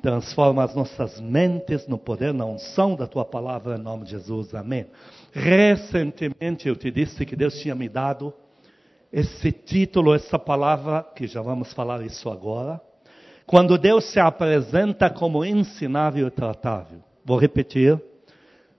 Transforma as nossas mentes no poder, na unção da tua palavra, em nome de Jesus. Amém. Recentemente eu te disse que Deus tinha me dado esse título, essa palavra, que já vamos falar isso agora. Quando Deus se apresenta como ensinável e tratável. Vou repetir.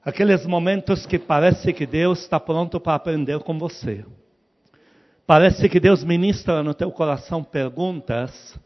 Aqueles momentos que parece que Deus está pronto para aprender com você. Parece que Deus ministra no teu coração perguntas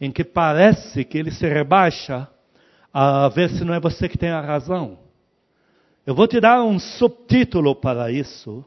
em que parece que ele se rebaixa a ver se não é você que tem a razão. Eu vou te dar um subtítulo para isso.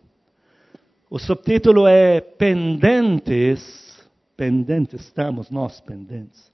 O subtítulo é Pendentes, pendentes, estamos nós pendentes,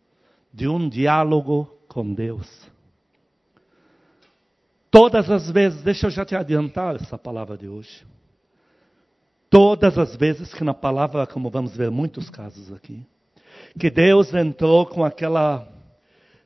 de um diálogo com Deus. Todas as vezes, deixa eu já te adiantar essa palavra de hoje. Todas as vezes que na palavra, como vamos ver muitos casos aqui, que Deus entrou com aquela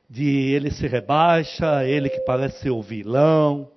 de ele se rebaixa, ele que parece o vilão,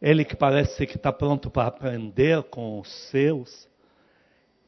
ele que parece que está pronto para aprender com os seus.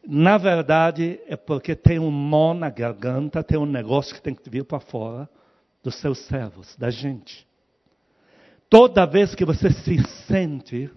Na verdade, é porque tem um nó na garganta, tem um negócio que tem que vir para fora dos seus servos, da gente. Toda vez que você se sente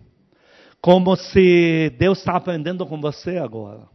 como se Deus está aprendendo com você agora,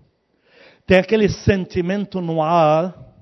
tem aquele sentimento no ar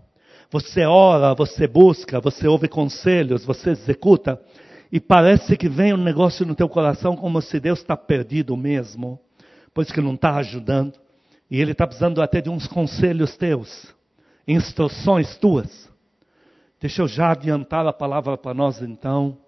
você ora, você busca, você ouve conselhos, você executa, e parece que vem um negócio no teu coração como se Deus está perdido mesmo, pois que não está ajudando, e Ele está precisando até de uns conselhos teus, instruções tuas. Deixa eu já adiantar a palavra para nós então.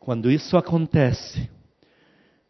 Quando isso acontece,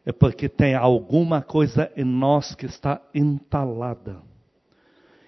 é porque tem alguma coisa em nós que está entalada.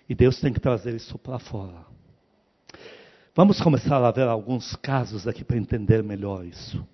E Deus tem que trazer isso para fora. Vamos começar a ver alguns casos aqui para entender melhor isso.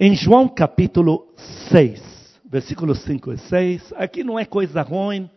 Em João capítulo 6, versículos 5 e 6, aqui não é coisa ruim,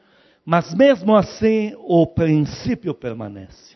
mas mesmo assim o princípio permanece.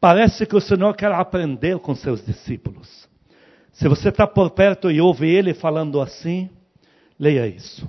Parece que o Senhor quer aprender com seus discípulos. Se você está por perto e ouve ele falando assim, leia isso.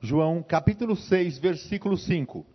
João capítulo 6, versículo 5.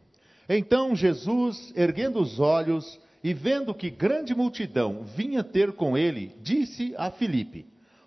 Então Jesus, erguendo os olhos, e vendo que grande multidão vinha ter com ele, disse a Filipe: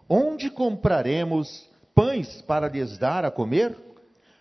Onde compraremos pães para lhes dar a comer?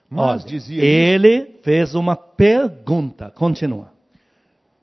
Mas Olha, dizia ele fez uma pergunta. Continua.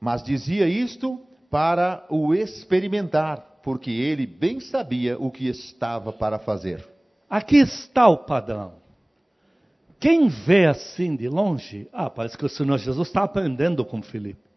Mas dizia isto para o experimentar, porque ele bem sabia o que estava para fazer. Aqui está o padrão. Quem vê assim de longe, ah, parece que o Senhor Jesus está aprendendo com Filipe.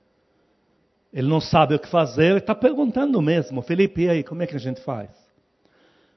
Ele não sabe o que fazer, ele está perguntando mesmo. Felipe, e aí, como é que a gente faz?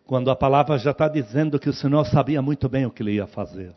Quando a palavra já está dizendo que o Senhor sabia muito bem o que ele ia fazer.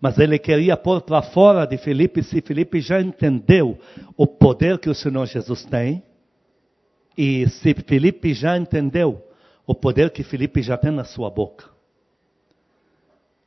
Mas ele queria pôr para fora de Felipe se Felipe já entendeu o poder que o Senhor Jesus tem. E se Felipe já entendeu o poder que Felipe já tem na sua boca.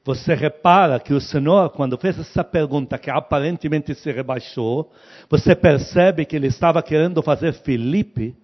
Você repara que o Senhor, quando fez essa pergunta que aparentemente se rebaixou, você percebe que ele estava querendo fazer Felipe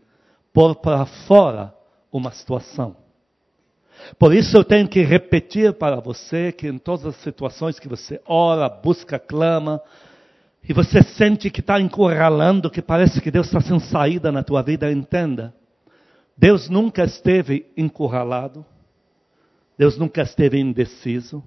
pôr para fora uma situação. Por isso eu tenho que repetir para você que em todas as situações que você ora, busca, clama, e você sente que está encurralando, que parece que Deus está sem saída na tua vida, entenda. Deus nunca esteve encurralado. Deus nunca esteve indeciso.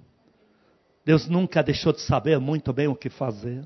Deus nunca deixou de saber muito bem o que fazer.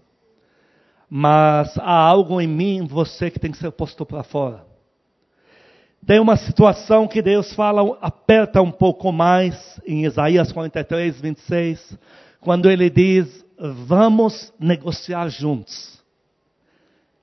Mas há algo em mim, em você, que tem que ser posto para fora. Tem uma situação que Deus fala, aperta um pouco mais, em Isaías 43, 26, quando ele diz: Vamos negociar juntos.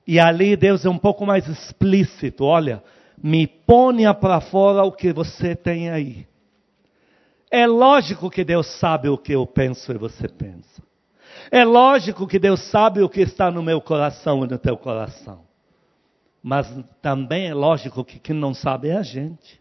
E ali Deus é um pouco mais explícito: Olha, me ponha para fora o que você tem aí. É lógico que Deus sabe o que eu penso e você pensa. É lógico que Deus sabe o que está no meu coração e no teu coração. Mas também é lógico que quem não sabe é a gente.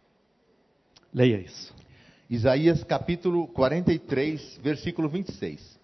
Leia isso. Isaías capítulo 43, versículo 26.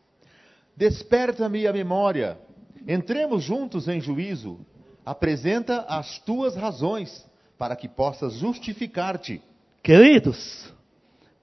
Desperta-me a memória, entremos juntos em juízo, apresenta as tuas razões, para que possas justificar-te. Queridos,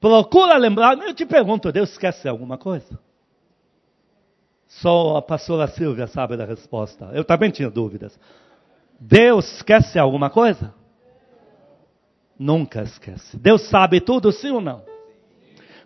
Procura lembrar. Eu te pergunto, Deus esquece alguma coisa? Só a pastora Silvia sabe da resposta. Eu também tinha dúvidas. Deus esquece alguma coisa? Nunca esquece. Deus sabe tudo, sim ou não?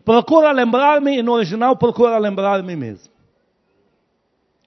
Procura lembrar-me, e no original procura lembrar-me mesmo.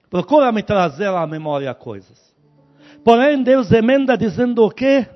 Procura me trazer à memória coisas. Porém, Deus emenda dizendo o quê?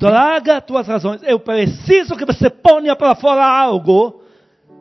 Traga tuas razões. Eu preciso que você ponha para fora algo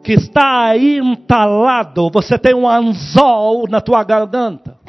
que está aí entalado. Você tem um anzol na tua garganta.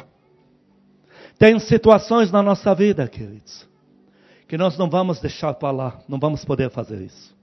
Tem situações na nossa vida, queridos, que nós não vamos deixar para lá. Não vamos poder fazer isso.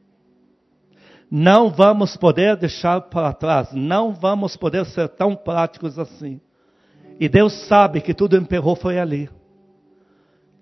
Não vamos poder deixar para trás. Não vamos poder ser tão práticos assim. E Deus sabe que tudo emperrou foi ali.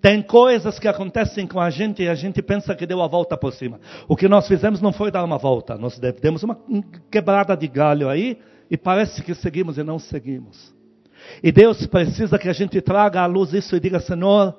Tem coisas que acontecem com a gente e a gente pensa que deu a volta por cima. O que nós fizemos não foi dar uma volta. Nós demos uma quebrada de galho aí e parece que seguimos e não seguimos. E Deus precisa que a gente traga à luz isso e diga, Senhor,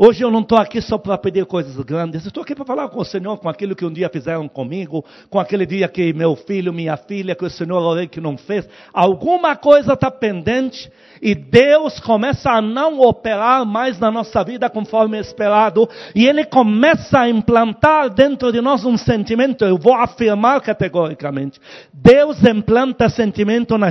Hoje eu não estou aqui só para pedir coisas grandes, estou aqui para falar com o Senhor, com aquilo que um dia fizeram comigo, com aquele dia que meu filho, minha filha, que o Senhor orei que não fez. Alguma coisa está pendente e Deus começa a não operar mais na nossa vida conforme esperado e Ele começa a implantar dentro de nós um sentimento, eu vou afirmar categoricamente. Deus implanta sentimento na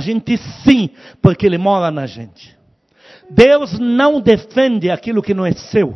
gente sim, porque Ele mora na gente. Deus não defende aquilo que não é seu.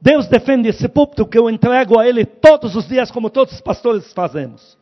Deus defende esse púlpito que eu entrego a Ele todos os dias, como todos os pastores fazemos.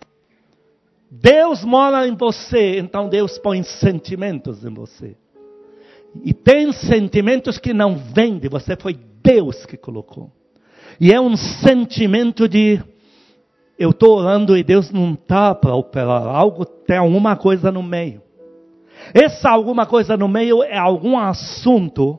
Deus mora em você, então Deus põe sentimentos em você. E tem sentimentos que não vêm de você, foi Deus que colocou. E é um sentimento de eu estou orando e Deus não está para operar. Algo tem alguma coisa no meio. Essa alguma coisa no meio é algum assunto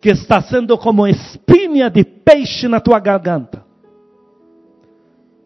que está sendo como espinha de peixe na tua garganta.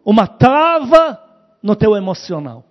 Uma trava no teu emocional.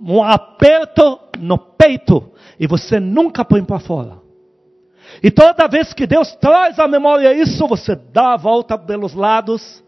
Um aperto no peito e você nunca põe para fora. E toda vez que Deus traz à memória isso, você dá a volta pelos lados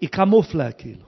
e camufla aquilo.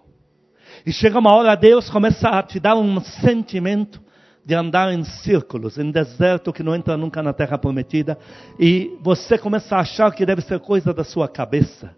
E chega uma hora, Deus começa a te dar um sentimento de andar em círculos, em deserto que não entra nunca na terra prometida, e você começa a achar que deve ser coisa da sua cabeça,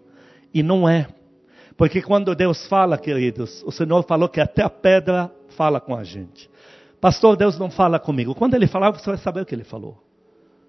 e não é. Porque quando Deus fala, queridos, o Senhor falou que até a pedra fala com a gente. Pastor, Deus não fala comigo. Quando Ele falar, você vai saber o que Ele falou.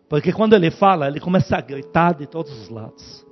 Porque quando Ele fala, Ele começa a gritar de todos os lados.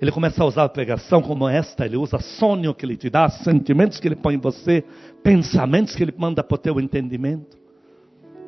Ele começa a usar pregação como esta, ele usa sonho que ele te dá, sentimentos que ele põe em você, pensamentos que ele manda para o teu entendimento.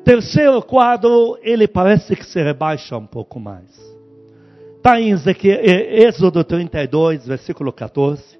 Terceiro quadro, ele parece que se rebaixa um pouco mais. Está em Ezequiel, Êxodo 32, versículo 14.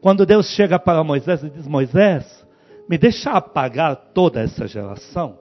Quando Deus chega para Moisés e diz: Moisés, me deixa apagar toda essa geração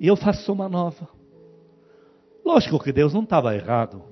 e eu faço uma nova. Lógico que Deus não estava errado.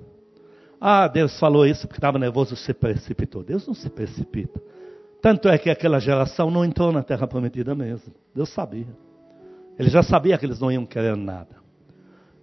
Ah, Deus falou isso porque estava nervoso e se precipitou. Deus não se precipita. Tanto é que aquela geração não entrou na terra prometida mesmo. Deus sabia. Ele já sabia que eles não iam querer nada.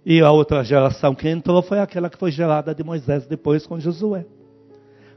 E a outra geração que entrou foi aquela que foi gerada de Moisés depois com Josué.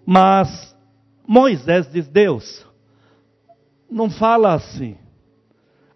Mas Moisés diz: Deus, não fala assim.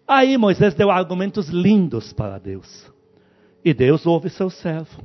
Aí Moisés deu argumentos lindos para Deus. E Deus ouve seu servo.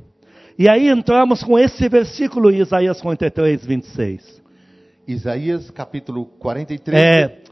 E aí entramos com esse versículo em Isaías 43, 26. Isaías capítulo 43. É,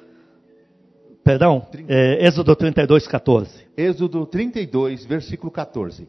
Perdão, é, Êxodo 32, 14. Êxodo 32, versículo 14.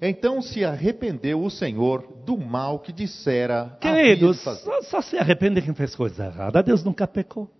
Então se arrependeu o Senhor do mal que dissera. Queridos, só, só, se arrepende quem fez coisa errada. Deus nunca pecou.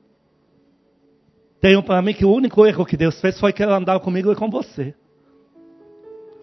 Tenho para mim que o único erro que Deus fez foi que ele andava comigo e com você.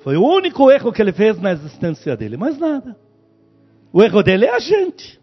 Foi o único erro que ele fez na existência dele, mais nada. O erro dele é a gente.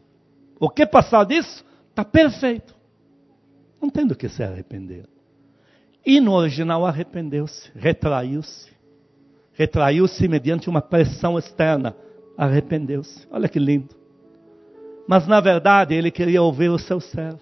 O que passar disso, está perfeito. Não tem do que se arrepender. E no original arrependeu-se, retraiu-se. Retraiu-se mediante uma pressão externa. Arrependeu-se. Olha que lindo. Mas na verdade ele queria ouvir o seu servo.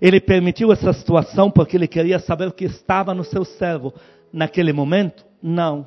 Ele permitiu essa situação porque ele queria saber o que estava no seu servo. Naquele momento, não.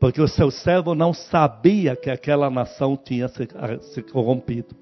Porque o seu servo não sabia que aquela nação tinha se, se corrompido.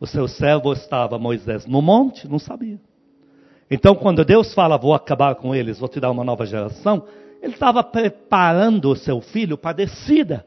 O seu servo estava, Moisés, no monte, não sabia. Então, quando Deus fala, vou acabar com eles, vou te dar uma nova geração, ele estava preparando o seu filho para a descida,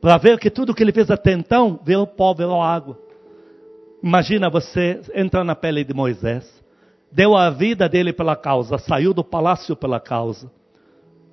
para ver que tudo que ele fez até então virou pó, virou água. Imagina você entra na pele de Moisés, deu a vida dele pela causa, saiu do palácio pela causa,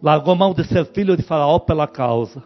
largou mão de ser filho de Faraó pela causa.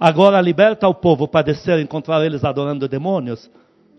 Agora liberta o povo para descer e encontrar eles adorando demônios.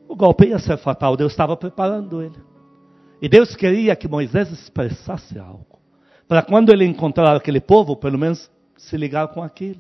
O golpe ia ser fatal, Deus estava preparando ele. E Deus queria que Moisés expressasse algo. Para quando ele encontrar aquele povo, pelo menos se ligar com aquilo.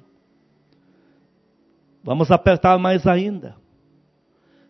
Vamos apertar mais ainda.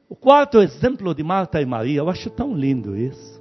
O quarto exemplo de Marta e Maria, eu acho tão lindo isso.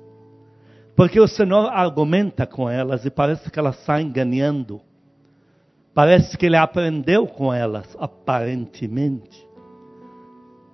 Porque o Senhor argumenta com elas e parece que elas saem ganhando. Parece que ele aprendeu com elas, aparentemente.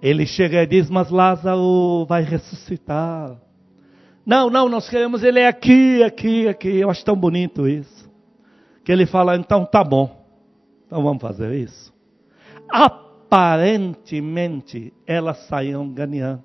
Ele chega e diz: Mas Lázaro vai ressuscitar. Não, não, nós queremos ele aqui, aqui, aqui. Eu acho tão bonito isso. Que ele fala: Então tá bom. Então vamos fazer isso. Aparentemente, elas saíram ganhando.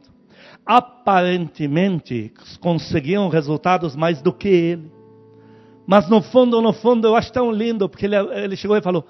Aparentemente, conseguiam resultados mais do que ele. Mas no fundo, no fundo, eu acho tão lindo, porque ele, ele chegou e falou: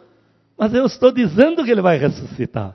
Mas eu estou dizendo que ele vai ressuscitar.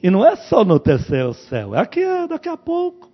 E não é só no terceiro céu, é aqui, é daqui a pouco.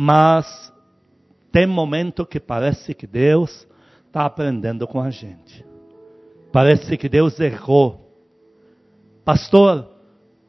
Mas tem momento que parece que Deus está aprendendo com a gente. Parece que Deus errou. Pastor,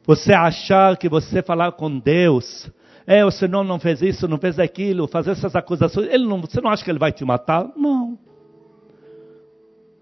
você achar que você falar com Deus, é, o Senhor não fez isso, não fez aquilo, fazer essas acusações, ele não, você não acha que ele vai te matar? Não.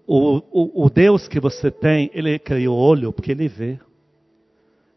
O, o, o Deus que você tem, ele criou olho porque ele vê.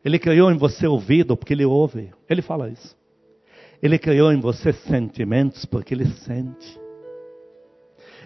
Ele criou em você ouvido porque ele ouve. Ele fala isso. Ele criou em você sentimentos porque ele sente.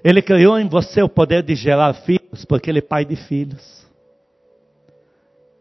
Ele criou em você o poder de gerar filhos porque ele é pai de filhos.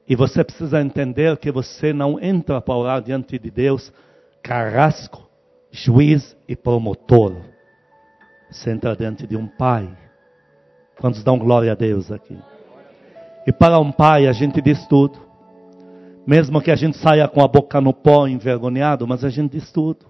E você precisa entender que você não entra para orar diante de Deus carrasco, juiz e promotor. Você entra diante de um pai. Quantos dão glória a Deus aqui? E para um pai a gente diz tudo. Mesmo que a gente saia com a boca no pó, envergonhado, mas a gente diz tudo.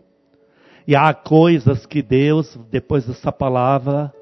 E há coisas que Deus, depois dessa palavra,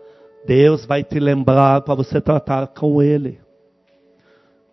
Deus vai te lembrar para você tratar com Ele.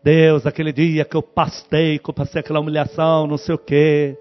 Deus, aquele dia que eu pastei, que eu passei aquela humilhação, não sei o quê,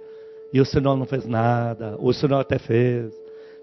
e o Senhor não fez nada, o Senhor até fez.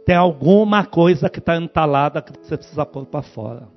Tem alguma coisa que está entalada que você precisa pôr para fora.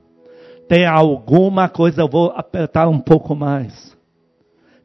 Tem alguma coisa, eu vou apertar um pouco mais.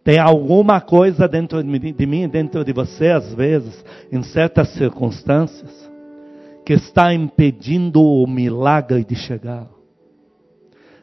Tem alguma coisa dentro de mim, dentro de você, às vezes, em certas circunstâncias, que está impedindo o milagre de chegar.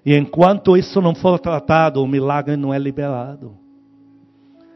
E enquanto isso não for tratado, o milagre não é liberado.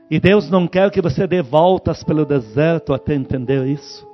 E Deus não quer que você dê voltas pelo deserto até entender isso.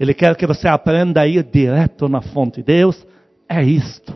Ele quer que você aprenda a ir direto na fonte. Deus é isto.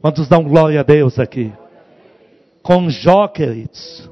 Quantos dão glória a Deus aqui? Com Jó, queridos.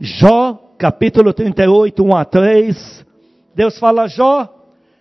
Jó, capítulo 38, 1 a 3. Deus fala, Jó,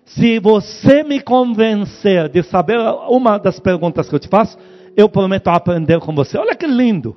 se você me convencer de saber uma das perguntas que eu te faço, eu prometo aprender com você. Olha que lindo.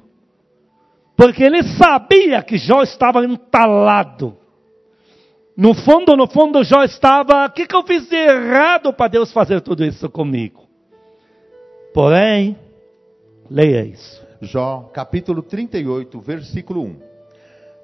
Porque ele sabia que Jó estava entalado. No fundo, no fundo, Jó estava, o que, que eu fiz de errado para Deus fazer tudo isso comigo? Porém, leia isso. Jó, capítulo 38, versículo 1.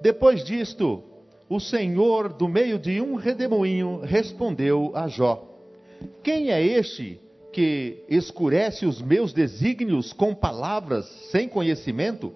Depois disto, o Senhor, do meio de um redemoinho, respondeu a Jó: Quem é este que escurece os meus desígnios com palavras sem conhecimento?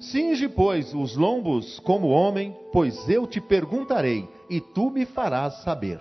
Singe, pois, os lombos como homem, pois eu te perguntarei, e tu me farás saber.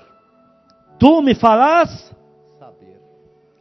Tu me farás saber.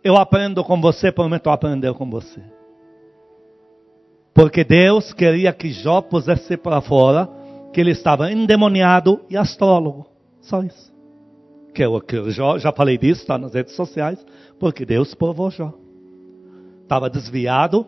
Eu aprendo com você, prometo aprender com você. Porque Deus queria que Jó pusesse para fora que ele estava endemoniado e astrólogo. Só isso. Que eu, que já, já falei disso, está nas redes sociais. Porque Deus provou Jó. Estava desviado,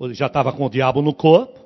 ele já estava com o diabo no corpo.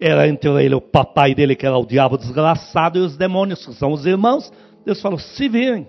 Era entre ele o papai dele, que era o diabo desgraçado, e os demônios, que são os irmãos. Deus falou: se virem.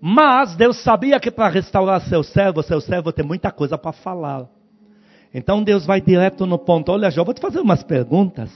Mas Deus sabia que para restaurar seu servo, seu servo tem muita coisa para falar. Então Deus vai direto no ponto: olha, Jó, vou te fazer umas perguntas.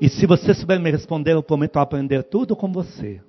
E se você souber me responder, eu prometo aprender tudo com você.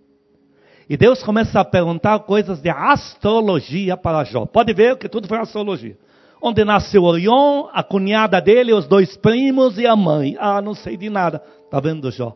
E Deus começa a perguntar coisas de astrologia para Jó. Pode ver que tudo foi astrologia. Onde nasceu Orion, a cunhada dele, os dois primos e a mãe. Ah, não sei de nada. Está vendo, Jó?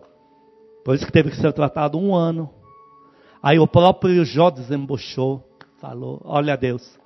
Por isso que teve que ser tratado um ano. Aí o próprio Jó desembuchou, falou: Olha Deus,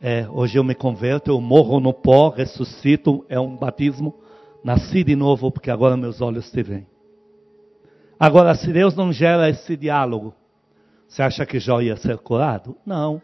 é, hoje eu me converto, eu morro no pó, ressuscito, é um batismo, nasci de novo porque agora meus olhos te veem. Agora, se Deus não gera esse diálogo, você acha que Jó ia ser curado? Não.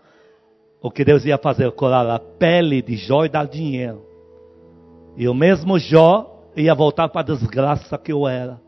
O que Deus ia fazer? Curar a pele de Jó e dar dinheiro. E o mesmo Jó ia voltar para a desgraça que eu era.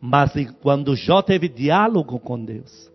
Mas quando Jó teve diálogo com Deus,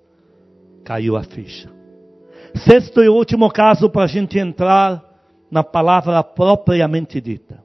caiu a ficha. Sexto e último caso para a gente entrar na palavra propriamente dita.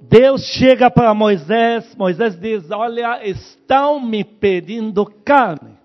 Deus chega para Moisés, Moisés diz: Olha, estão me pedindo carne.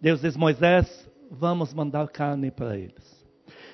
Deus diz: Moisés, vamos mandar carne para eles.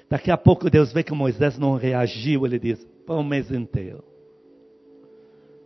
Daqui a pouco Deus vê que Moisés não reagiu, ele diz: Para um mês inteiro.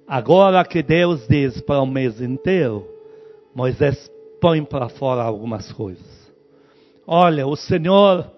Agora que Deus diz para um mês inteiro, Moisés põe para fora algumas coisas. Olha, o Senhor,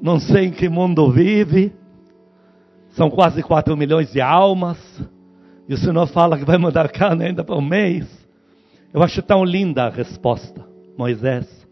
não sei em que mundo vive, são quase 4 milhões de almas. E o Senhor fala que vai mandar carne ainda para um mês. Eu acho tão linda a resposta. Moisés,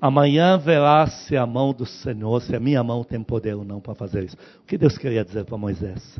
amanhã verá se a mão do Senhor, se a minha mão tem poder ou não para fazer isso. O que Deus queria dizer para Moisés?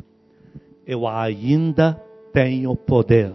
Eu ainda tenho poder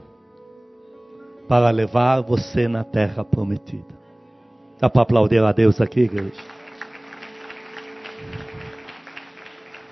para levar você na terra prometida. Dá para aplaudir a Deus aqui, igreja?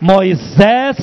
Moisés,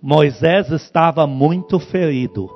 Moisés estava muito ferido.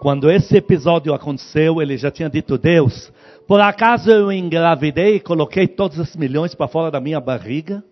Quando esse episódio aconteceu, ele já tinha dito: Deus, por acaso eu engravidei e coloquei todos os milhões para fora da minha barriga?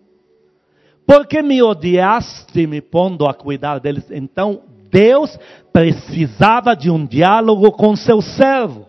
Por que me odiaste me pondo a cuidar deles? Então, Deus precisava de um diálogo com seu servo,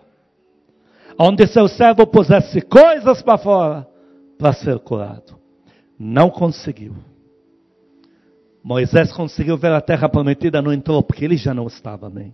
onde seu servo pusesse coisas para fora para ser curado. Não conseguiu. Moisés conseguiu ver a terra prometida, não entrou, porque ele já não estava bem.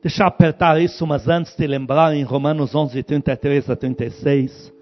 Deixa eu apertar isso, mas antes de lembrar em Romanos 11, 33 a 36,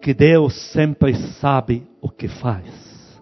que Deus sempre sabe o que faz.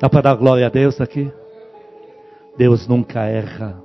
Dá para dar glória a Deus aqui? Deus nunca erra.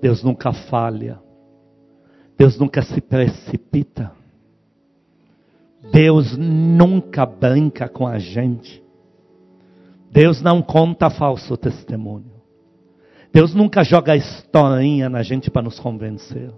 Deus nunca falha. Deus nunca se precipita. Deus nunca brinca com a gente. Deus não conta falso testemunho. Deus nunca joga historinha na gente para nos convencer.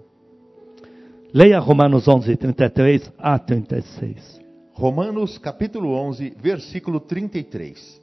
Leia Romanos 11, 33 a 36. Romanos capítulo 11, versículo 33.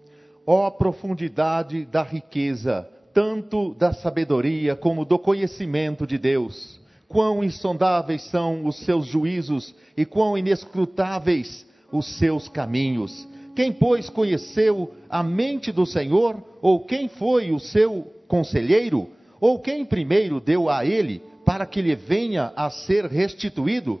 Ó oh, profundidade da riqueza, tanto da sabedoria como do conhecimento de Deus. Quão insondáveis são os seus juízos e quão inescrutáveis os seus caminhos. Quem, pois, conheceu a mente do Senhor? Ou quem foi o seu conselheiro? Ou quem primeiro deu a ele para que lhe venha a ser restituído?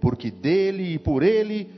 Porque dele e por ele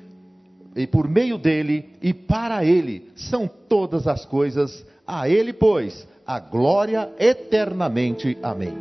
e por meio dele e para ele são todas as coisas. A ele, pois, a glória eternamente. Amém.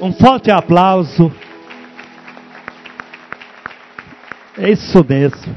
Um forte aplauso. É isso mesmo.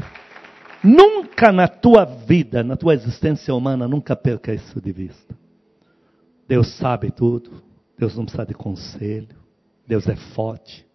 Nunca na tua vida, na tua existência humana, nunca perca isso de vista. Deus sabe tudo. Deus não precisa de conselho. Deus é forte.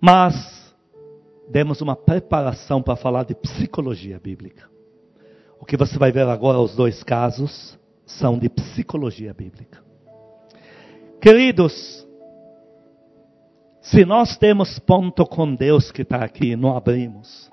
Mas demos uma preparação para falar de psicologia bíblica. O que você vai ver agora, os dois casos, são de psicologia bíblica. Queridos, se nós temos ponto com Deus que está aqui, não abrimos,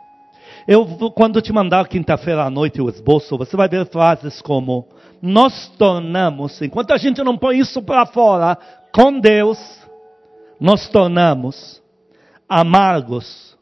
eu, quando te mandar quinta-feira à noite o esboço, você vai ver frases como: Nós tornamos, enquanto a gente não põe isso para fora, com Deus, nós tornamos amargos,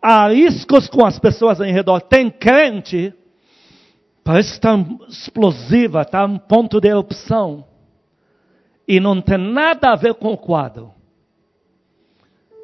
ariscos com as pessoas em redor. Tem crente, parece estar explosiva, está um ponto de erupção, e não tem nada a ver com o quadro.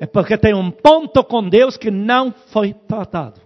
É porque tem um ponto com Deus que não foi tratado.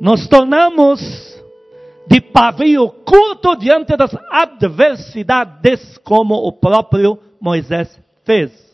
nos tornamos de pavio curto diante das adversidades, como o próprio Moisés fez.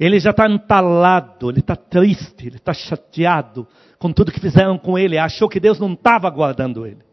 Ele já está entalado, ele está triste, ele está chateado com tudo que fizeram com ele, achou que Deus não estava guardando ele.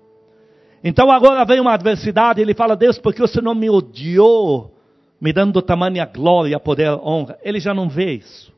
Então agora vem uma adversidade, ele fala, Deus, porque o Senhor me odiou, me dando tamanha glória, poder, honra. Ele já não vê isso.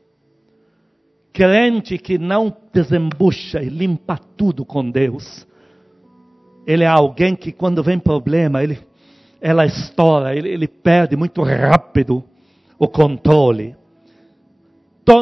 Crente que não desembucha e limpa tudo com Deus, ele é alguém que quando vem problema, ele, ela estoura, ele, ele perde muito rápido o controle.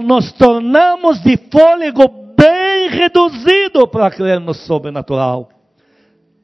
Nós tornamos de fôlego bem reduzido para crer no sobrenatural.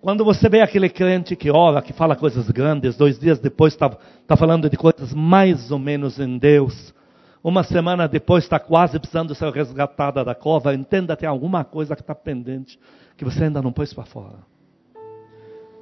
Quando você vê aquele crente que ora, que fala coisas grandes, dois dias depois está tá falando de coisas mais ou menos em Deus, uma semana depois está quase precisando ser resgatada da cova, entenda, tem alguma coisa que está pendente, que você ainda não pôs para fora.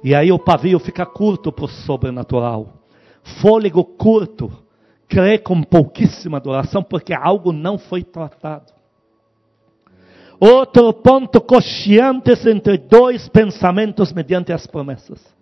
E aí o pavio fica curto para o sobrenatural. Fôlego curto. Crê com pouquíssima duração, porque algo não foi tratado. Outro ponto cocheantes entre dois pensamentos mediante as promessas.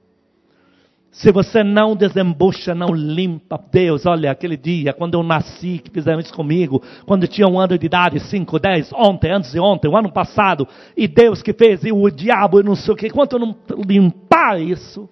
Se você não desembucha, não limpa, Deus, olha, aquele dia, quando eu nasci, que fizeram isso comigo, quando eu tinha um ano de idade, cinco, dez, ontem, antes de ontem, o ano passado, e Deus que fez, e o diabo, e não sei o que, enquanto eu não limpar isso,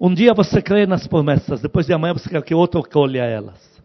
um dia você crê nas promessas, depois de amanhã você quer que outro colha elas.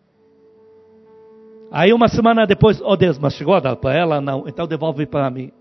Aí uma semana depois, oh Deus, mas chegou a dar para ela? Não, então devolve para mim.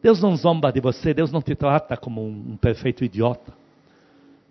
Deus não zomba de você, Deus não te trata como um perfeito idiota.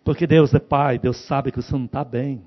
Porque Deus é Pai, Deus sabe que você não está bem.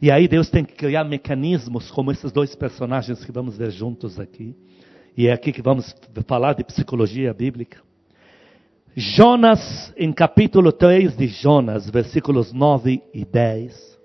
E aí Deus tem que criar mecanismos como esses dois personagens que vamos ver juntos aqui. E é aqui que vamos falar de psicologia bíblica. Jonas, em capítulo 3 de Jonas, versículos 9 e 10.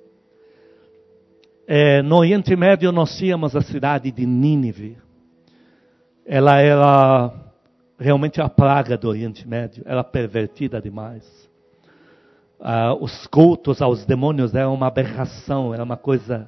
É, no Oriente Médio nós tínhamos a cidade de Nínive. Ela era realmente a praga do Oriente Médio, era pervertida demais uh, os cultos aos demônios era uma aberração, era uma coisa.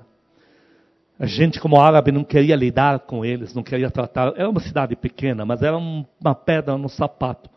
A gente, como árabe, não queria lidar com eles, não queria tratar. Era uma cidade pequena, mas era uma pedra no sapato.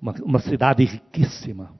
Uma, uma cidade riquíssima.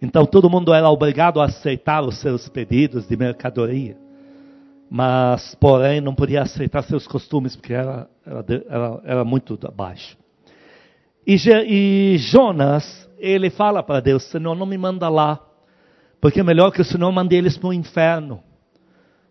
Então todo mundo era obrigado a aceitar os seus pedidos de mercadoria. Mas, porém, não podia aceitar seus costumes, porque era, era, era, muito abaixo. E, e Jonas ele fala para Deus: Senhor, não me manda lá, porque é melhor que o Senhor mande eles para o inferno.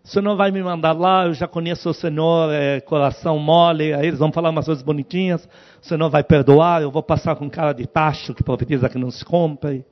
O Senhor vai me mandar lá, eu já conheço o Senhor, é, coração mole, aí eles vão falar umas coisas bonitinhas, o Senhor vai perdoar, eu vou passar com cara de tacho que profetiza que não se compre.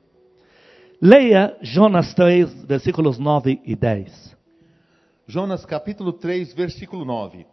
Leia Jonas 3, versículos 9 e 10. Jonas capítulo 3, versículo 9.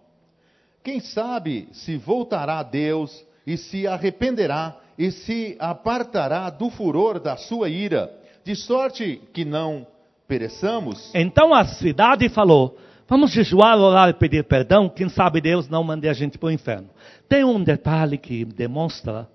Quem sabe se voltará a Deus e se arrependerá e se apartará do furor da sua ira, de sorte que não pereçamos. Então a cidade falou: Vamos jejuar, orar e pedir perdão. Quem sabe Deus não mande a gente para o inferno. Tem um detalhe que demonstra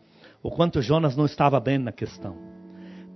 o quanto Jonas não estava bem na questão.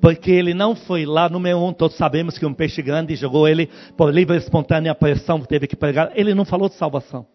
Porque ele não foi lá, número um, todos sabemos que um peixe grande jogou ele por livre e espontânea pressão, teve que pregar. Ele não falou de salvação.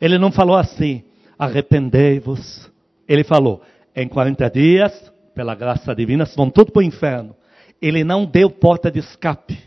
Ele não falou assim, arrependei-vos. Ele falou, em 40 dias, pela graça divina, vão tudo para o inferno. Ele não deu porta de escape.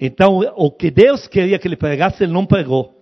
Então, o que Deus queria que ele pregasse, ele não pregou.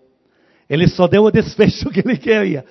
Ele só deu o desfecho que ele queria.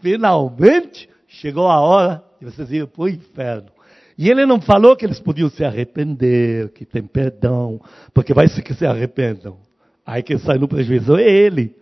Finalmente, chegou a hora de vocês irem para o inferno. E ele não falou que eles podiam se arrepender, que tem perdão, porque vai ser que se arrependam. Aí quem sai no prejuízo é ele.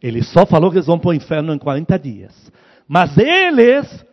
Ele só falou que eles vão para o inferno em 40 dias. Mas eles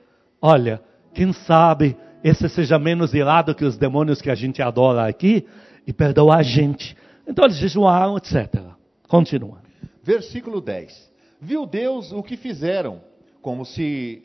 Olha, quem sabe esse seja menos irado que os demônios que a gente adora aqui e perdoa a gente. Então eles jejuaram, etc. Continua. Versículo 10. Viu Deus o que fizeram, como se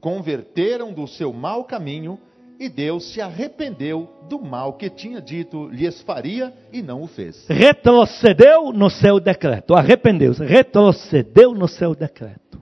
converteram do seu mau caminho, e Deus se arrependeu do mal que tinha dito lhes faria e não o fez. Retrocedeu no seu decreto, arrependeu-se, retrocedeu no seu decreto.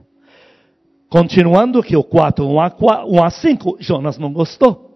Continuando que o 4, 1 a, 4, 1 a 5, Jonas não gostou.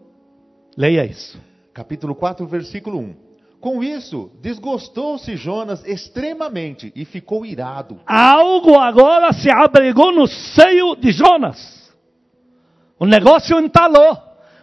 Leia isso. Capítulo 4, versículo 1. Com isso, desgostou-se Jonas extremamente e ficou irado. Algo agora se abrigou no seio de Jonas. O negócio entalou.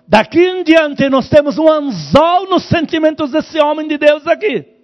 Daqui em diante nós temos um anzol nos sentimentos desse homem de Deus aqui.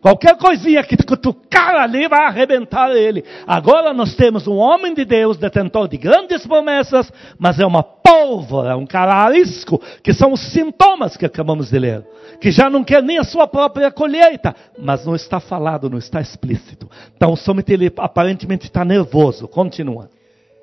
Qualquer coisinha que cutucar ali vai arrebentar ele. Agora nós temos um homem de Deus, detentor de grandes promessas, mas é uma pólvora, um cara arisco, que são os sintomas que acabamos de ler. Que já não quer nem a sua própria colheita, mas não está falado, não está explícito. Então somente ele aparentemente está nervoso. Continua.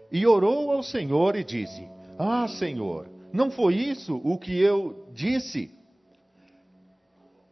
E orou ao Senhor e disse: Ah, Senhor, não foi isso o que eu disse?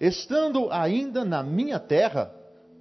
Estando ainda na minha terra.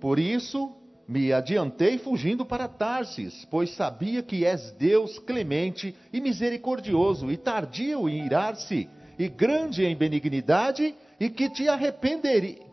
Por isso me adiantei fugindo para Tarsis, pois sabia que és Deus clemente e misericordioso, e tardio em irar-se, e grande em benignidade, e que te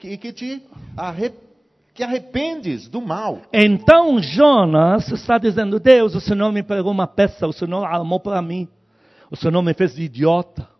e que te que arrependes do mal. Então Jonas está dizendo: Deus, o Senhor me pregou uma peça, o Senhor armou para mim, o Senhor me fez de idiota.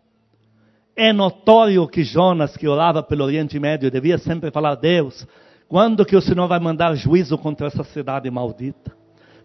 É notório que Jonas, que orava pelo Oriente Médio, devia sempre falar: Deus, quando que o Senhor vai mandar juízo contra essa cidade maldita,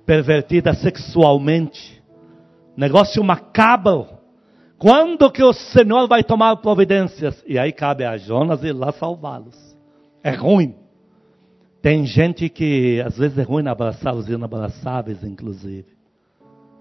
pervertida sexualmente, negócio macabro? Quando que o Senhor vai tomar providências? E aí cabe a Jonas ir lá salvá-los. É ruim. Tem gente que às vezes é ruim abraçar os inabraçáveis, inclusive.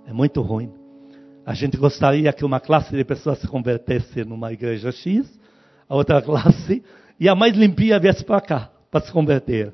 É muito ruim. A gente gostaria que uma classe de pessoas se convertesse numa igreja X, a outra classe, e a mais limpinha viesse para cá, para se converter.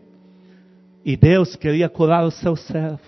E Deus queria curar o seu servo.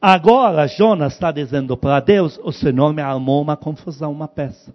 Agora, Jonas está dizendo para Deus: o Senhor me armou uma confusão, uma peça.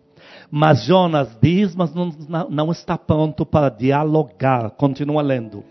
Mas Jonas diz, mas não, não está pronto para dialogar. Continua lendo.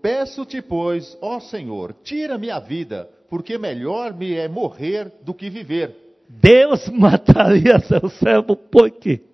Peço-te, pois, ó Senhor, tira-me a vida, porque melhor me é morrer do que viver. Deus mataria seu servo por quê?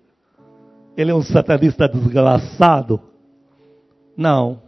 Ele é um satanista desgraçado? Não.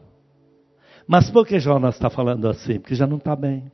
Mas por que Jonas está falando assim? Porque já não está bem.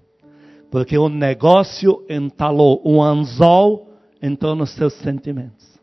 Porque o negócio entalou, um anzol entrou nos seus sentimentos.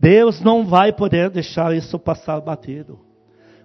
Deus não vai poder deixar isso passar batido.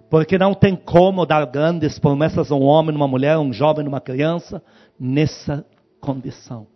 Porque não tem como dar grandes promessas a um homem, uma mulher, um jovem, uma criança, nessa condição.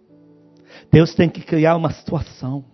Deus tem que criar uma situação.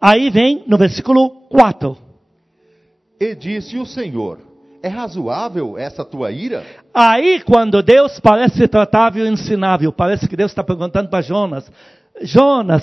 Aí vem no versículo 4. E disse o Senhor: É razoável essa tua ira? Aí, quando Deus parece tratável e ensinável, parece que Deus está perguntando para Jonas: Jonas,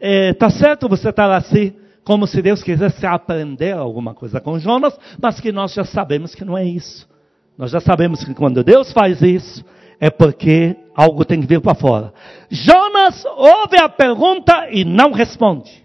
está é, certo você estar assim? Como se Deus quisesse aprender alguma coisa com Jonas, mas que nós já sabemos que não é isso. Nós já sabemos que quando Deus faz isso, é porque algo tem que vir para fora. Jonas ouve a pergunta e não responde.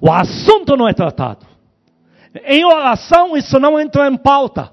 O assunto não é tratado. Em oração, isso não entra em pauta.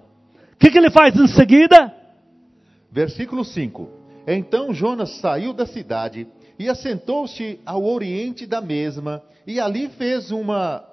O que, que ele faz em seguida? Versículo 5: Então Jonas saiu da cidade e assentou-se ao oriente da mesma, e ali fez uma.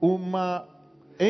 uma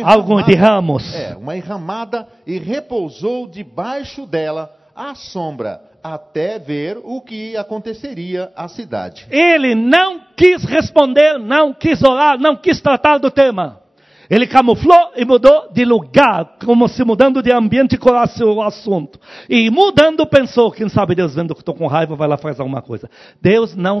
Algo de ramos. É, uma enramada e repousou debaixo dela à sombra, até ver o que aconteceria à cidade. Ele não quis responder, não quis orar, não quis tratar do tema. Ele camuflou e mudou de lugar, como se mudando de ambiente colasse o assunto. E mudando pensou, quem sabe Deus vendo que estou com raiva, vai lá fazer alguma coisa. Deus não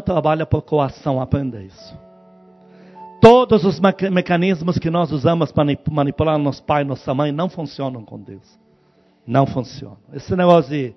trabalha por coação, aprenda isso. Todos os mecanismos que nós usamos para manipular nosso pai, nossa mãe, não funcionam com Deus. Não funciona. Esse negócio de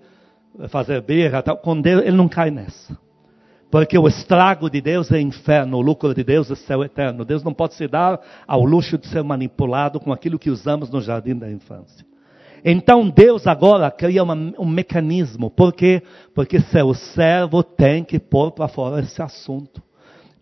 fazer birra, tal, com Deus, ele não cai nessa. Porque o estrago de Deus é inferno, o lucro de Deus é céu eterno. Deus não pode se dar ao luxo de ser manipulado com aquilo que usamos no jardim da infância. Então Deus agora cria uma, um mecanismo. Por quê? Porque seu servo tem que pôr para fora esse assunto.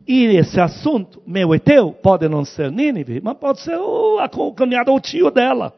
E esse assunto, meu e teu, pode não ser Nínive, mas pode ser o, a cunhada ou o tio dela.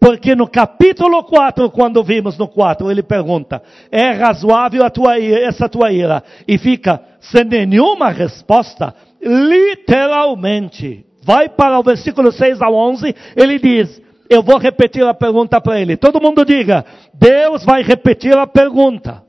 Porque no capítulo 4, quando vimos no 4, ele pergunta: é razoável a tua ira, essa tua ira? E fica sem nenhuma resposta, literalmente. Vai para o versículo 6 ao 11, ele diz: Eu vou repetir a pergunta para ele. Todo mundo diga: Deus vai repetir a pergunta.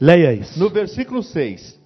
Leia isso. No versículo 6: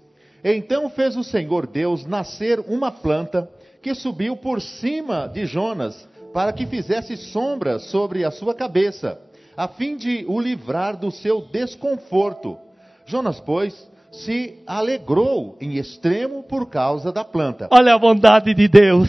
Então fez o Senhor Deus nascer uma planta que subiu por cima de Jonas para que fizesse sombra sobre a sua cabeça, a fim de o livrar do seu desconforto. Jonas, pois, se alegrou em extremo por causa da planta. Olha a bondade de Deus.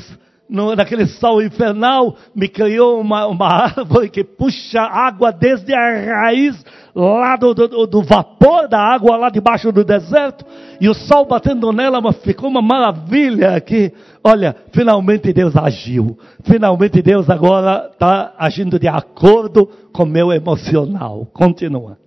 No, naquele sol infernal, me criou uma, uma árvore que puxa água desde a raiz, lá do, do, do, vapor da água, lá debaixo do deserto, e o sol batendo nela, mas ficou uma maravilha aqui. Olha, finalmente Deus agiu. Finalmente Deus agora está agindo de acordo com meu emocional. Continua.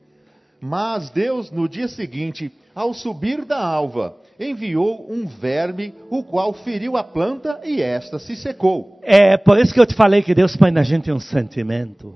Mas Deus, no dia seguinte, ao subir da alva, enviou um verme, o qual feriu a planta e esta se secou. É por isso que eu te falei que Deus põe na gente um sentimento.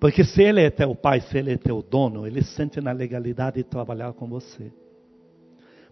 Porque se Ele é teu pai, se Ele é teu dono, Ele sente na legalidade de trabalhar com você.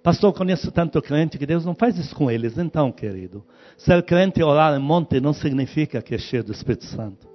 Pastor, eu conheço tanto crente que Deus não faz isso com eles. Então, querido, ser crente e orar em monte não significa que é cheio do Espírito Santo.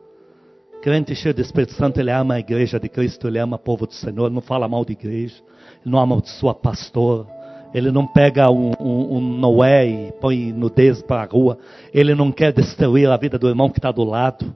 Crente cheio do Espírito Santo, ele ama a igreja de Cristo, ele ama o povo do Senhor, ele não fala mal de igreja, ele não ama de sua pastora, ele não pega um, um, um Noé e põe nudez para a rua. Ele não quer destruir a vida do irmão que está do lado.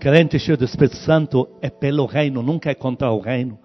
Crente cheio do Espírito Santo é pelo reino, nunca é contra o reino.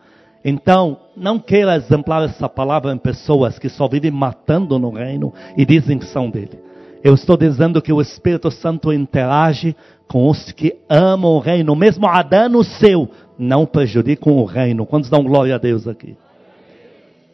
Então, não queira exemplar essa palavra em pessoas que só vivem matando no reino e dizem que são dele. Eu estou dizendo que o Espírito Santo interage com os que amam o reino, mesmo a dano seu, não prejudicam o reino. Quantos dão glória a Deus aqui?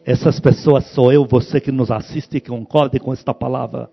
Essas pessoas sou eu, você que nos assiste e concorde com esta palavra.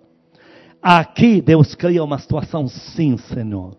Aqui Deus cria uma situação sim, Senhor.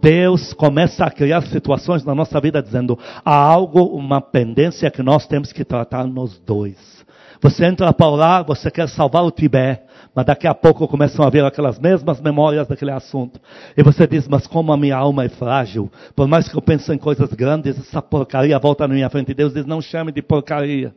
Deus começa a criar situações na nossa vida dizendo, há algo, uma pendência que nós temos que tratar nos dois. Você entra para orar, você quer salvar o Tibete, mas daqui a pouco começam a vir aquelas mesmas memórias daquele assunto. E você diz, mas como a minha alma é frágil, por mais que eu pense em coisas grandes, essa porcaria volta na minha frente. Deus diz, não chame de porcaria.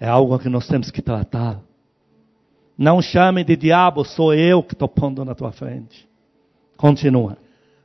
É algo que nós temos que tratar. Não chame de diabo, sou eu que estou pondo na tua frente. Continua.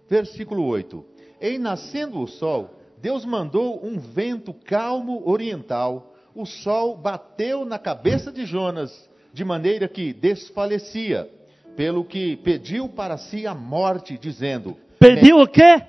Versículo 8: Em nascendo o sol, Deus mandou um vento calmo oriental. O sol bateu na cabeça de Jonas, de maneira que desfalecia, pelo que pediu para si a morte, dizendo: Pediu o quê?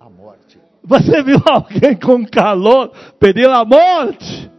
A morte. Você viu alguém com calor pedir a morte?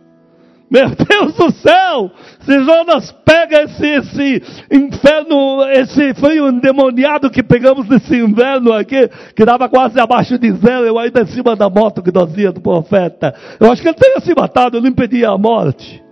Meu Deus do céu! Se Jonas pega esse, esse inferno, esse frio endemoniado que pegamos nesse inverno aqui, que dava quase abaixo de zero, eu ainda em cima da moto que nós ia do profeta. Eu acho que ele teria se matado, eu não impedia a morte.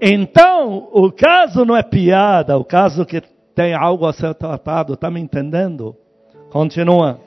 Então, o caso não é piada, o caso que tem algo a ser tratado, está me entendendo? Continua.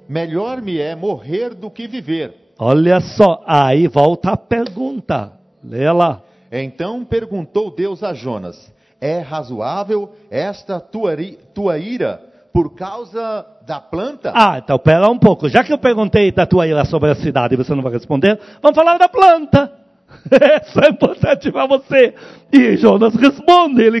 Melhor me é morrer do que viver. Olha só, aí volta a pergunta. Lê lá. Então perguntou Deus a Jonas: É razoável esta tua, tua ira por causa da planta? Ah, então pera um pouco. Já que eu perguntei da tua ira sobre a cidade e você não vai responder, vamos falar da planta. Isso é importante para você. E Jonas responde, ele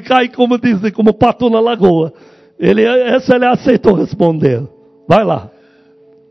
cai, como dizem, como pato na lagoa. Ele, essa ele aceitou responder. Vai lá.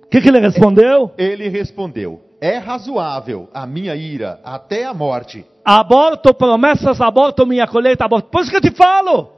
O que, que ele respondeu? Ele respondeu: é razoável a minha ira até a morte. Aborto promessas, aborto minha colheita, aborto. Por isso que eu te falo.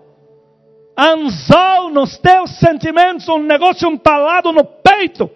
Anzol nos teus sentimentos, um negócio entalado no peito.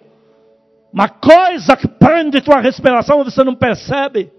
Uma coisa que prende tua respiração você não percebe.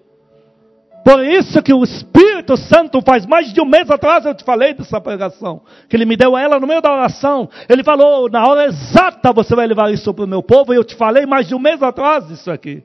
Por isso que o Espírito Santo faz mais de um mês atrás eu te falei dessa pregação, que ele me deu ela no meio da oração. Ele falou, na hora exata você vai levar isso para o meu povo, e eu te falei mais de um mês atrás isso aqui.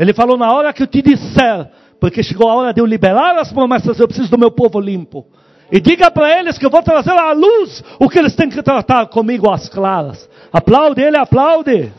Ele falou na hora que eu te disser, porque chegou a hora de eu liberar as promessas, eu preciso do meu povo limpo. E diga para eles que eu vou trazer à luz o que eles têm que tratar comigo às claras. Aplaude ele, aplaude.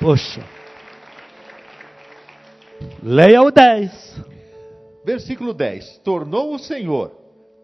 Poxa. Leia o 10. Versículo 10. Tornou o Senhor: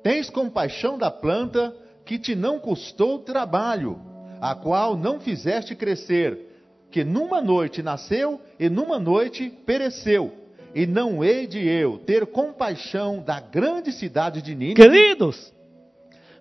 Tens compaixão da planta que te não custou trabalho, a qual não fizeste crescer que numa noite nasceu e numa noite pereceu. E não hei de eu ter compaixão da grande cidade de Nínive. Queridos,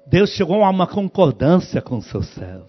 Deus chegou a uma concordância com seu servo.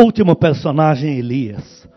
Último personagem, Elias.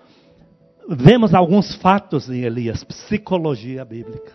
Vemos alguns fatos em Elias, psicologia bíblica.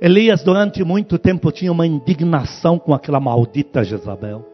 Elias, durante muito tempo, tinha uma indignação com aquela maldita Jezabel.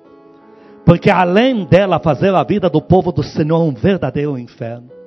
Porque além dela fazer a vida do povo do Senhor um verdadeiro inferno,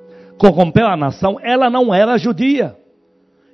corrompeu a nação, ela não era judia.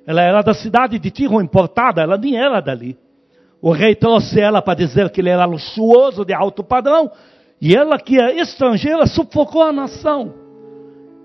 Ela era da cidade de Tiro, importada, ela nem era dali. O rei trouxe ela para dizer que ele era luxuoso, de alto padrão, e ela, que é estrangeira, sufocou a nação.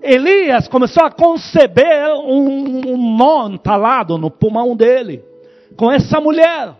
Elias começou a conceber um, um nó entalado no pulmão dele, com essa mulher.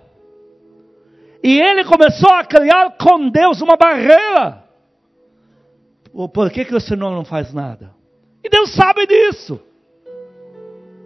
E ele começou a criar com Deus uma barreira. Por que, que o Senhor não faz nada? E Deus sabe disso.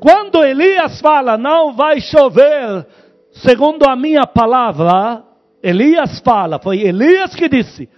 Quando Elias fala, não vai chover, segundo a minha palavra, Elias fala, foi Elias que disse: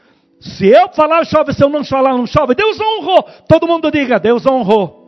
se eu falar chove, se eu não falar não chove, Deus honrou. Todo mundo diga, Deus honrou.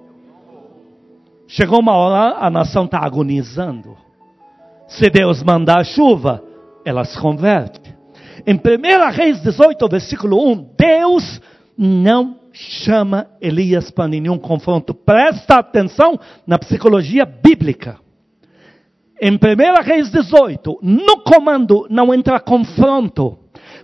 Chegou uma hora, a nação está agonizando. Se Deus mandar chuva, ela se converte. Em 1 Reis 18, versículo 1, Deus não chama Elias para nenhum confronto. Presta atenção na psicologia bíblica. Em 1 Reis 18, no comando não entra confronto.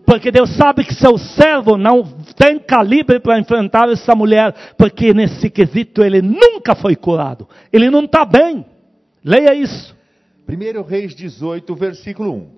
Porque Deus sabe que seu servo não tem calibre para enfrentar essa mulher, porque nesse quesito ele nunca foi curado. Ele não está bem. Leia isso. 1 Reis 18, versículo 1.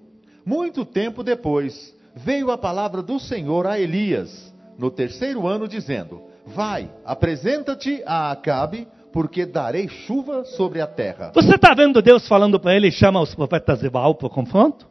Muito tempo depois, veio a palavra do Senhor a Elias, no terceiro ano, dizendo: Vai, apresenta-te a Acabe, porque darei chuva sobre a terra. Você está vendo Deus falando para ele, chama os profetas de Baal para o confronto?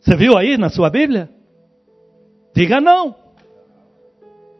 Você viu aí na sua Bíblia? Diga não.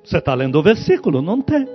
Você está lendo o versículo? Não tem.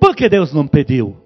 Por que Deus não pediu?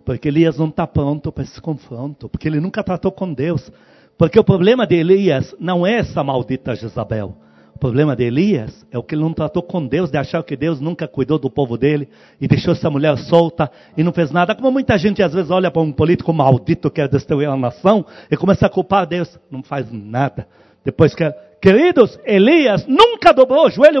Porque Elias não está pronto para esse confronto. Porque ele nunca tratou com Deus. Porque o problema de Elias não é essa maldita Jezabel. Problema de Elias é o que ele não tratou com Deus, de achar que Deus nunca cuidou do povo dele e deixou essa mulher solta e não fez nada. Como muita gente às vezes olha para um político maldito que quer destruir a nação e começa a culpar Deus. Não faz nada. Depois que, queridos, Elias nunca dobrou o joelho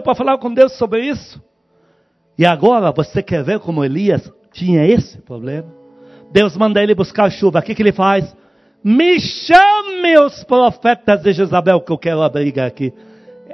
para falar com Deus sobre isso. E agora você quer ver como Elias tinha esse problema? Deus manda ele buscar chuva. O que, que ele faz? Me chame os profetas de Jezabel que eu quero abrir aqui.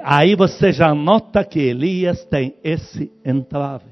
Aí você já nota que Elias tem esse entrave.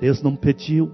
Deus não pediu.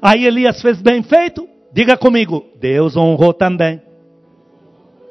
Aí Elias fez bem feito. Diga comigo, Deus honrou também.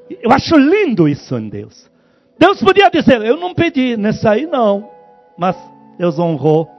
Eu acho lindo isso em Deus. Deus podia dizer, eu não pedi, nessa aí não. Mas Deus honrou.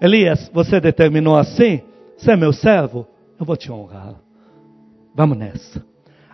Elias, você determinou assim, você é meu servo, eu vou te honrar. Vamos nessa.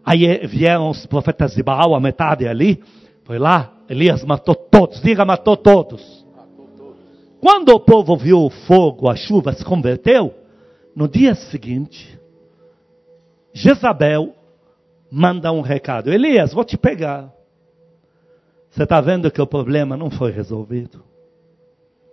Aí vieram os profetas de Baal, a metade ali. Foi lá, Elias matou todos. Diga, matou todos. Quando o povo viu o fogo, a chuva, se converteu. No dia seguinte, Jezabel manda um recado: Elias, vou te pegar. Você está vendo que o problema não foi resolvido.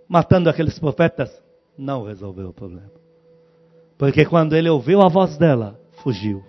Matando aqueles profetas, não resolveu o problema. Porque quando ele ouviu a voz dela, fugiu.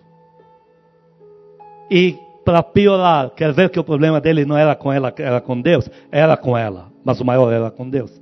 E para piorar, quer ver que o problema dele não era com ela, era com Deus? Era com ela, mas o maior era com Deus.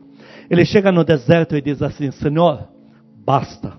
Ele chega no deserto e diz assim: Senhor, basta.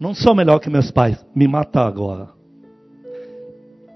Não sou melhor que meus pais, me mata agora.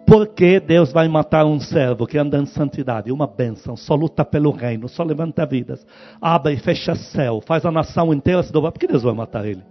Porque Deus vai matar um servo que anda em santidade, uma bênção, só luta pelo reino, só levanta vidas, abre e fecha céu, faz a nação inteira se dobrar. Por que Deus vai matar ele?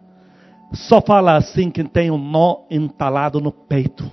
Só fala assim quem tem um nó entalado no peito.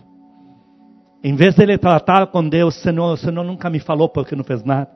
Em vez de ele tratar com Deus, Senhor, o Senhor nunca me falou porque não fez nada.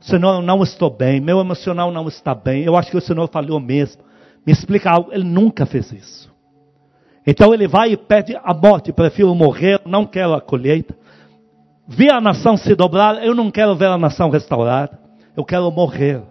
Senhor, eu não estou bem, meu emocional não está bem, eu acho que o Senhor falhou mesmo. Me explica algo, ele nunca fez isso. Então ele vai e pede a morte, prefiro morrer, não quero a colheita. Vi a nação se dobrar, eu não quero ver a nação restaurada, eu quero morrer.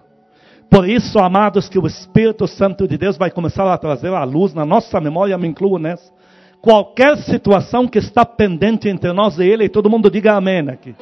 Por isso, amados, que o Espírito Santo de Deus vai começar a trazer a luz na nossa memória, me incluo nessa qualquer situação que está pendente entre nós e Ele, e todo mundo diga amém aqui.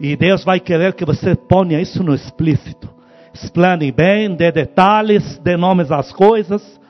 E Deus vai querer que você ponha isso no explícito. Explane bem, dê detalhes, dê nomes às coisas.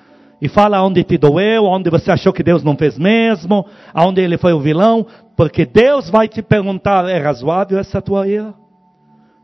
E fala onde te doeu, onde você achou que Deus não fez mesmo, aonde ele foi o vilão. Porque Deus vai te perguntar, é razoável essa tua ira?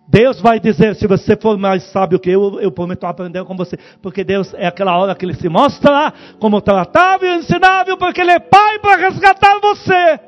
Deus vai dizer, se você for mais sábio que eu, eu prometo aprender com você. Porque Deus é aquela hora que Ele se mostra como tratável e ensinável, porque Ele é Pai para resgatar você.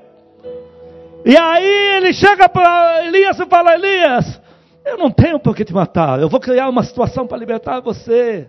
E aí ele chega para Elias e fala, Elias, eu não tenho por que te matar, eu vou criar uma situação para libertar você.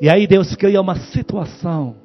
E aí Deus cria uma situação.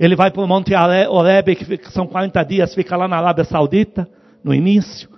Ele vai para o Monte Horebe, que são 40 dias, fica lá na Arábia Saudita, no início.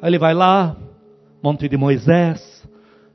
Aí ele vai lá, Monte de Moisés.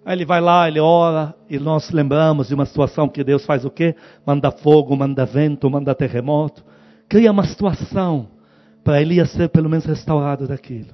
Aí ele vai lá, ele ora, e nós lembramos de uma situação que Deus faz o quê? Manda fogo, manda vento, manda terremoto. Cria uma situação para Elias ser pelo menos restaurado daquilo.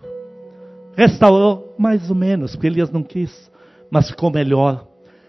Restaurou mais ou menos, porque Elias não quis, mas ficou melhor.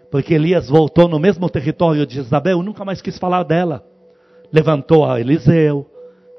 Porque Elias voltou no mesmo território de Isabel, nunca mais quis falar dela. Levantou a Eliseu.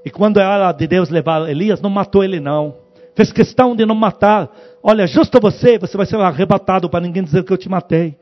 E quando era de Deus levar Elias, não matou ele não. Fez questão de não matar. Olha, justo você, você vai ser arrebatado para ninguém dizer que eu te matei.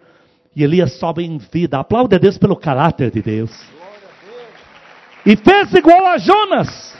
E Elias sobe em vida. Aplaude a Deus pelo caráter de Deus. E fez igual a Jonas.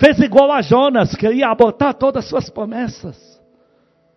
Fez igual a Jonas, queria abortar todas as suas promessas.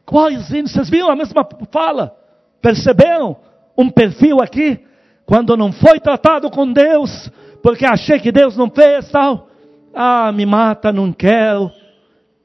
Quais Vocês viram a mesma fala? Perceberam um perfil aqui? Quando não foi tratado com Deus, porque achei que Deus não fez tal. Ah, me mata, não quero.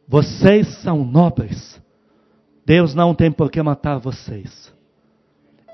Vocês são nobres. Deus não tem por que matar vocês.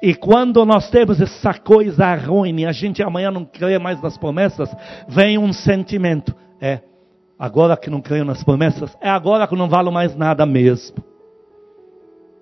E quando nós temos essa coisa ruim e a gente amanhã não crê mais nas promessas, vem um sentimento. É, agora que não creio nas promessas, é agora que não valo mais nada mesmo.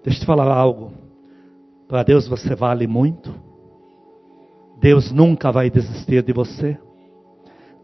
Deixa eu te falar algo. Para Deus você vale muito. Deus nunca vai desistir de você.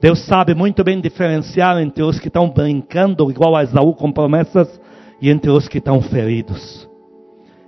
Deus sabe muito bem diferenciar entre os que estão brincando, igual a Esaú, com promessas, e entre os que estão feridos.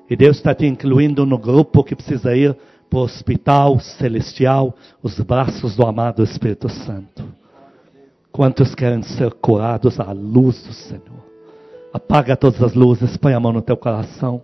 E Deus está te incluindo no grupo que precisa ir para o hospital celestial, os braços do amado Espírito Santo. Quantos querem ser curados à luz do Senhor? Apaga todas as luzes, põe a mão no teu coração.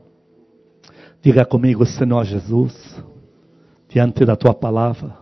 Diga comigo, Senhor Jesus, diante da tua palavra,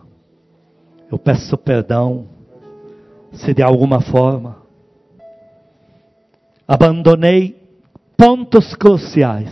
eu peço perdão se de alguma forma abandonei pontos cruciais,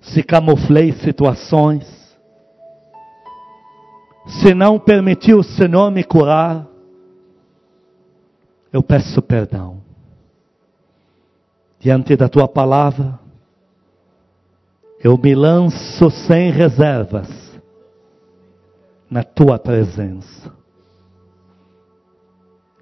se camuflei situações, se não permitiu o Senhor me curar, eu peço perdão. Diante da tua palavra, eu me lanço sem reservas na tua presença.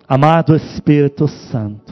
Amado Espírito Santo,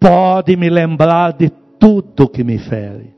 pode me lembrar de tudo que me fere.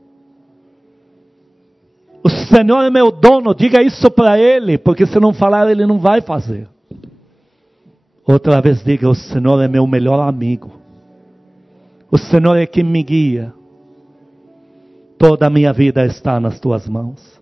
O Senhor é meu dono, diga isso para Ele, porque se não falar, Ele não vai fazer. Outra vez diga: O Senhor é meu melhor amigo. O Senhor é quem me guia. Toda a minha vida está nas tuas mãos.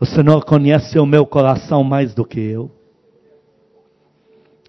O Senhor conhece o meu coração mais do que eu.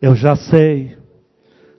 Eu já sei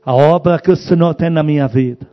a obra que o Senhor tem na minha vida.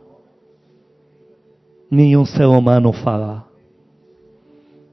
Nenhum ser humano fará.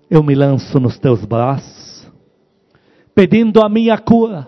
Eu me lanço nos teus braços, pedindo a minha cura.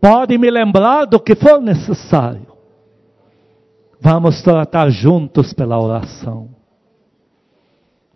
Pode me lembrar do que for necessário. Vamos tratar juntos pela oração.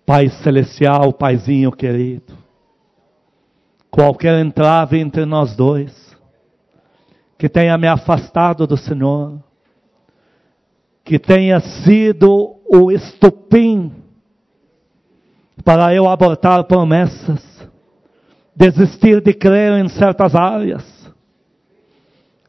Pai Celestial, Paizinho querido, qualquer entrave entre nós dois, que tenha me afastado do Senhor, que tenha sido o estupim para eu abortar promessas, desistir de crer em certas áreas.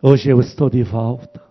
Hoje eu estou de volta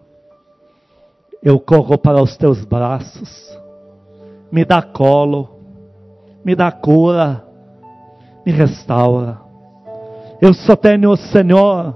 eu corro para os teus braços. Me dá colo, me dá cura, me restaura. Eu só tenho o Senhor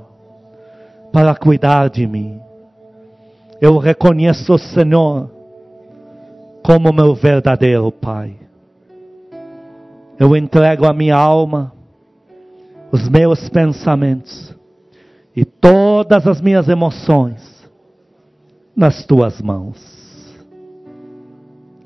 para cuidar de mim. Eu reconheço o Senhor como meu verdadeiro Pai. Eu entrego a minha alma, os meus pensamentos e todas as minhas emoções nas tuas mãos.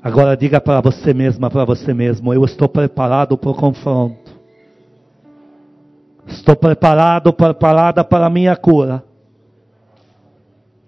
Agora diga para você mesma, para você mesmo: eu estou preparado para o confronto. Estou preparado, preparada para a minha cura.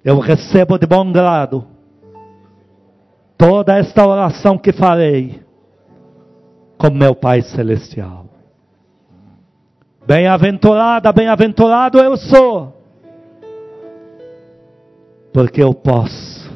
Eu recebo de bom grado toda esta oração que farei com meu Pai Celestial. Bem-aventurada, bem-aventurado eu sou porque eu posso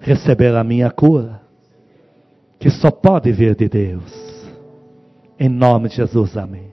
receber a minha cura, que só pode vir de Deus. Em nome de Jesus, amém.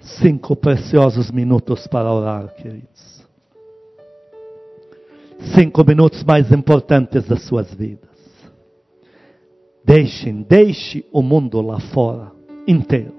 cinco preciosos minutos para orar, queridos. Cinco minutos mais importantes das suas vidas. Deixem, deixe o mundo lá fora inteiro.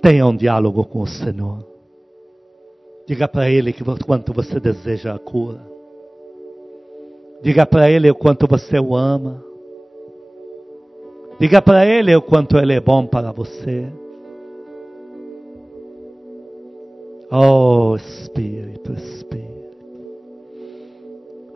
Tenha um diálogo com o Senhor. Diga para Ele que quanto você deseja a cura. Diga para Ele o quanto você o ama. Diga para Ele o quanto Ele é bom para você. Oh Espírito, Espírito.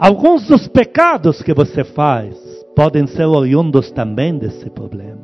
Alguns dos pecados que você faz podem ser oriundos também desse problema.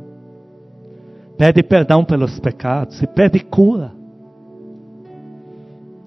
Pede perdão pelos pecados e pede cura.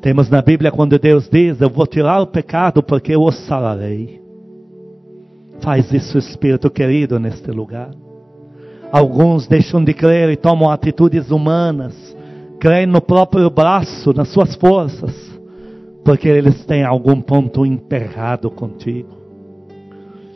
Temos na Bíblia quando Deus diz: Eu vou tirar o pecado porque eu o sararei. Faz isso, Espírito querido, neste lugar. Alguns deixam de crer e tomam atitudes humanas, creem no próprio braço, nas suas forças, porque eles têm algum ponto emperrado contigo.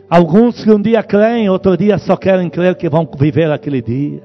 Alguns que um dia creem, outro dia só querem crer que vão viver aquele dia,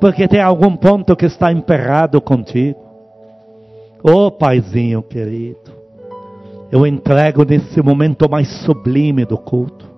porque tem algum ponto que está emperrado contigo. Oh, Paizinho querido, eu entrego nesse momento mais sublime do culto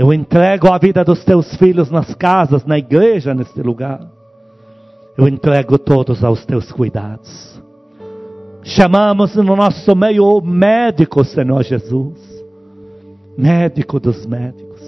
eu entrego a vida dos teus filhos nas casas, na igreja, neste lugar. Eu entrego todos aos teus cuidados. Chamamos no nosso meio o médico, Senhor Jesus. Médico dos médicos.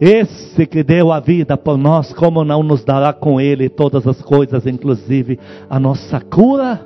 Esse que deu a vida por nós, como não nos dará com Ele todas as coisas, inclusive a nossa cura?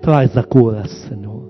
Traz a cura, Senhor.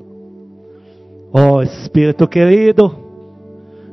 Oh Espírito querido,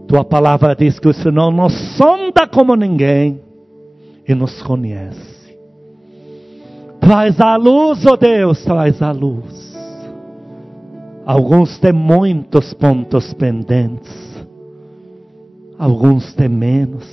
tua palavra diz que o Senhor nos sonda como ninguém e nos conhece. Traz a luz, ó oh Deus, traz a luz. Alguns têm muitos pontos pendentes, alguns têm menos.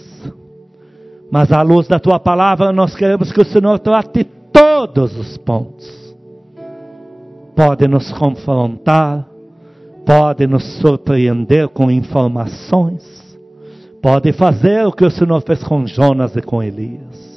Mas à luz da tua palavra, nós queremos que o Senhor trate todos os pontos. Pode nos confrontar, pode nos surpreender com informações, pode fazer o que o Senhor fez com Jonas e com Elias.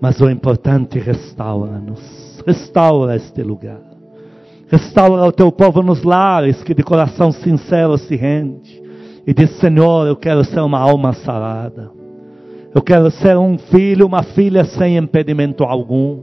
Mas o importante é restaura-nos, restaura este lugar, restaura o teu povo nos lares que de coração sincero se rende e diz: Senhor, eu quero ser uma alma sarada, eu quero ser um filho, uma filha sem impedimento algum,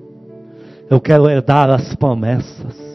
eu quero herdar as promessas.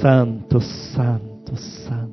Santo, Santo, Santo, Santo.